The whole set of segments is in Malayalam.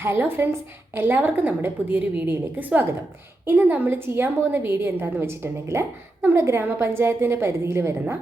ഹലോ ഫ്രണ്ട്സ് എല്ലാവർക്കും നമ്മുടെ പുതിയൊരു വീഡിയോയിലേക്ക് സ്വാഗതം. ഇന്ന് നമ്മൾ ചെയ്യാൻ പോകുന്ന വീഡിയോ എന്താണെന്ന് വെച്ചിട്ടുണ്ടെങ്കിൽ നമ്മുടെ ഗ്രാമപഞ്ചായത്തിന്റെ പരിധിയിൽ വരുന്ന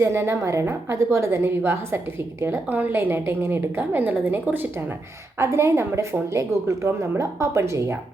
ജനന മരണ അതുപോലെ തന്നെ വിവാഹ സർട്ടിഫിക്കറ്റുകൾ ഓൺലൈനായിട്ട് എങ്ങനെ എടുക്കാം എന്നുള്ളതിനെ കുറിച്ചിട്ടാണ്. അതിനായി നമ്മുടെ ഫോണിലെ ഗൂഗിൾ ക്രോം നമ്മൾ ഓപ്പൺ ചെയ്യാം.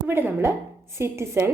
ഇവിടെ നമ്മൾ സിറ്റിസൺ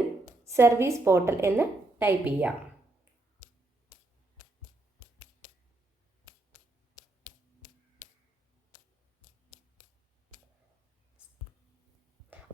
സർവീസ് പോർട്ടൽ എന്ന് ടൈപ്പ് ചെയ്യാം.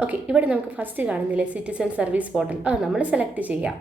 ഓക്കെ ഇവിടെ നമുക്ക് ഫസ്റ്റ് കാണുന്നില്ലേ സിറ്റിസൺ സർവീസ് പോർട്ടൽ അത് നമ്മൾ സെലക്ട് ചെയ്യാം.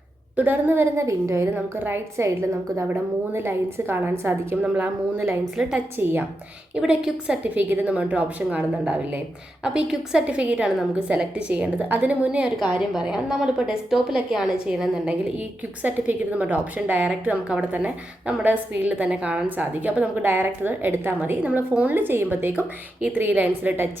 തുടർന്ന് വരുന്ന വിൻഡോയിൽ നമുക്ക് റൈറ്റ് സൈഡിൽ നമുക്കിത് അവിടെ മൂന്ന് ലൈൻസ് കാണാൻ സാധിക്കും. നമ്മൾ ആ മൂന്ന് ലൈൻസിൽ ടച്ച് ചെയ്യാം. ഇവിടെ ക്യുക്ക് സർട്ടിഫിക്കറ്റ് എന്ന് പറഞ്ഞിട്ട് ഓപ്ഷൻ കാണുന്നുണ്ടാവില്ലേ? അപ്പോൾ ഈ ക്യുക്ക് സർട്ടിഫിക്കറ്റ് ആണ് നമുക്ക് സെലക്ട് ചെയ്യേണ്ടത്. അതിന് മുന്നേ ഒരു കാര്യം പറയാം. നമ്മളിപ്പോൾ ഡെസ്ക്ടോപ്പിലൊക്കെയാണ് ചെയ്യണമെന്നുണ്ടെങ്കിൽ ഈ ക്യുക്ക് സർട്ടിഫിക്കറ്റ് എന്ന് പറഞ്ഞ ഓപ്ഷൻ ഡയറക്റ്റ് നമുക്ക് അവിടെ തന്നെ നമ്മുടെ സ്ക്രീനിൽ തന്നെ കാണാൻ സാധിക്കും. അപ്പോൾ നമുക്ക് ഡയറക്റ്റ് എടുത്താൽ മതി. നമ്മൾ ഫോണിൽ ചെയ്യുമ്പോഴത്തേക്കും ഈ ത്രീ ലൈൻസിൽ ടച്ച്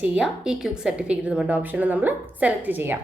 ചെയ്യാം. ഈ ക്യുക്ക് സർട്ടിഫിക്കറ്റ് എന്ന് പറഞ്ഞ ഓപ്ഷൻ നമ്മൾ സെലക്ട് ചെയ്യാം.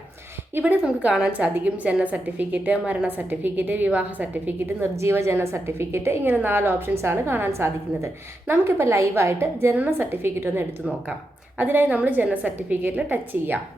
ഇവിടെ നമുക്ക് കാണാൻ സാധിക്കും ജനന സർട്ടിഫിക്കറ്റ് മരണ സർട്ടിഫിക്കറ്റ് വിവാഹ സർട്ടിഫിക്കറ്റ് നിർജീവ ജനന സർട്ടിഫിക്കറ്റ് ഇങ്ങനെ നാല് ഓപ്ഷൻസ് ആണ് കാണാൻ സാധിക്കുന്നത്. നമുക്കിപ്പോൾ ലൈവായിട്ട് ജനന സർട്ടിഫിക്കറ്റ് ഒന്ന് എടുത്തു നോക്കാം. അതിനായി നമ്മൾ ജനന സർട്ടിഫിക്കറ്റിൽ ടച്ച് ചെയ്യാം.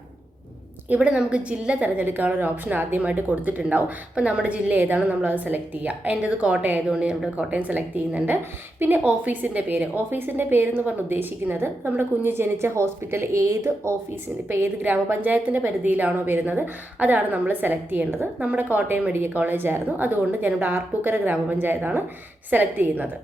ഇവിടെ നമുക്ക് ജില്ല തിരഞ്ഞെടുക്കാനുള്ള ഒരു ഓപ്ഷൻ ആദ്യമായിട്ട് കൊടുത്തിട്ടുണ്ടാവും. അപ്പോൾ നമ്മുടെ ജില്ല ഏതാണോ നമ്മൾ അത് സെലക്ട് ചെയ്യുക. എന്റെത് കോട്ടയം ആയതുകൊണ്ട് നമ്മൾ കോട്ടയം സെലക്ട് ചെയ്യുന്നുണ്ട്. പിന്നെ ഓഫീസിന്റെ പേര്. ഓഫീസിന്റെ പേരെന്ന് പറഞ്ഞ് ഉദ്ദേശിക്കുന്നത് നമ്മുടെ കുഞ്ഞ് ജനിച്ച ഹോസ്പിറ്റൽ ഏത് ഓഫീസിന്റെ ഇപ്പോൾ ഏത് ഗ്രാമപഞ്ചായത്തിന്റെ പരിധിയിലാണോ വരുന്നത് അതാണ് നമ്മൾ സെലക്ട് ചെയ്യേണ്ടത്. നമ്മുടെ കോട്ടയം മെഡിക്കൽ കോളേജ് ആയിരുന്നു. അതുകൊണ്ട് ഞാനിവിടെ ആർപ്പൂക്കര ഗ്രാമപഞ്ചായത്താണ് സെലക്ട് ചെയ്യുന്നത്.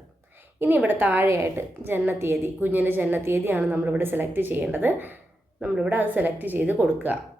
ഇനി ഇവിടെ താഴെയായിട്ട് ജനനത്തീയതി കുഞ്ഞിന്റെ ജനനത്തീയതിയാണ് നമ്മളിവിടെ സെലക്ട് ചെയ്യേണ്ടത്. നമ്മളിവിടെ അത് സെലക്ട് ചെയ്ത് കൊടുക്കുക.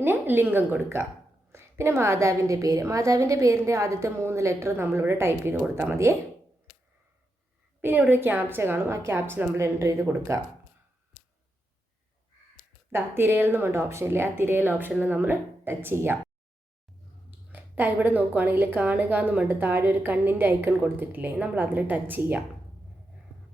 പിന്നെ ലിംഗം കൊടുക്കുക. പിന്നെ മാതാവിന്റെ പേര്. മാതാവിന്റെ പേരിന്റെ ആദ്യത്തെ മൂന്ന് ലെറ്റർ നമ്മളിവിടെ ടൈപ്പ് ചെയ്ത് കൊടുത്താൽ മതിയേ പിന്നെ ഇവിടെ ഒരു ക്യാപ്ച കാണും. ആ ക്യാപ്ച നമ്മൾ എന്റർ ചെയ്ത് കൊടുക്കുക. ഇതാ തിരയൽ എന്ന് പറഞ്ഞ ഓപ്ഷൻ ഇല്ലേ? ആ തിരയൽ ഓപ്ഷനിൽ നമ്മൾ ടച്ച് ചെയ്യാം. ഇതാ ഇവിടെ നോക്കുവാണെങ്കിൽ കാണുക എന്ന് പറഞ്ഞിട്ട് താഴെ ഒരു കണ്ണിന്റെ ഐക്കൺ കൊടുത്തിട്ടില്ലേ? നമ്മൾ അതിൽ ടച്ച് ചെയ്യാം.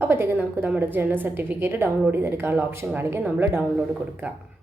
അപ്പോഴത്തേക്ക് നമുക്ക് നമ്മുടെ ജനന സർട്ടിഫിക്കറ്റ് ഡൗൺലോഡ് ചെയ്തെടുക്കാനുള്ള ഓപ്ഷൻ കാണിക്കാൻ നമ്മൾ ഡൗൺലോഡ് കൊടുക്കുക.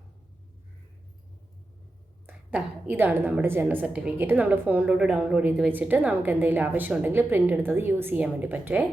ഇതാണ് നമ്മുടെ ജനന സർട്ടിഫിക്കറ്റ്. നമ്മൾ ഫോണിലോട്ട് ഡൗൺലോഡ് ചെയ്ത് വെച്ചിട്ട് നമുക്ക് എന്തെങ്കിലും ആവശ്യമുണ്ടെങ്കിൽ പ്രിന്റ് എടുത്തത് യൂസ് ചെയ്യാൻ വേണ്ടി പറ്റുമേ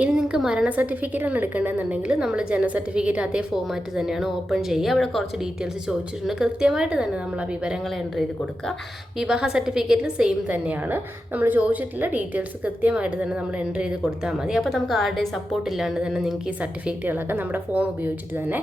ഇനി നിങ്ങൾക്ക് മരണ സർട്ടിഫിക്കറ്റ് ആണ് എടുക്കേണ്ടതെന്നുണ്ടെങ്കിൽ നമ്മൾ ജനന സർട്ടിഫിക്കറ്റ് അതേ ഫോമാറ്റ് തന്നെയാണ് ഓപ്പൺ ചെയ്യുക. അവിടെ കുറച്ച് ഡീറ്റെയിൽസ് ചോദിച്ചിട്ടുണ്ട്. കൃത്യമായിട്ട് തന്നെ നമ്മൾ ആ വിവരങ്ങൾ എന്റർ ചെയ്ത് കൊടുക്കുക. വിവാഹ സർട്ടിഫിക്കറ്റിൽ സെയിം തന്നെയാണ്. നമ്മൾ ചോദിച്ചിട്ടുള്ള ഡീറ്റെയിൽസ് കൃത്യമായിട്ട് തന്നെ നമ്മൾ എന്റർ ചെയ്ത് കൊടുത്താൽ മതി. അപ്പോൾ നമുക്ക് ആരുടെ സപ്പോർട്ട് ഇല്ലാണ്ട് തന്നെ നിങ്ങൾക്ക് ഈ സർട്ടിഫിക്കറ്റുകളൊക്കെ നമ്മുടെ ഫോൺ ഉപയോഗിച്ചിട്ട് തന്നെ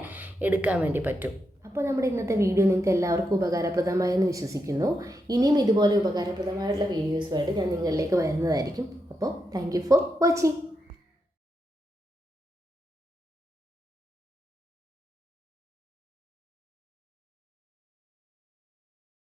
എടുക്കാൻ വേണ്ടി പറ്റും. അപ്പോൾ നമ്മുടെ ഇന്നത്തെ വീഡിയോ നിങ്ങൾക്ക് എല്ലാവർക്കും ഉപകാരപ്രദമായെന്ന് വിശ്വസിക്കുന്നു. ഇനിയും ഇതുപോലെ ഉപകാരപ്രദമായിട്ടുള്ള വീഡിയോസുമായിട്ട് ഞാൻ നിങ്ങളിലേക്ക് വരുന്നതായിരിക്കും. അപ്പോൾ താങ്ക് ഫോർ വാച്ചിങ്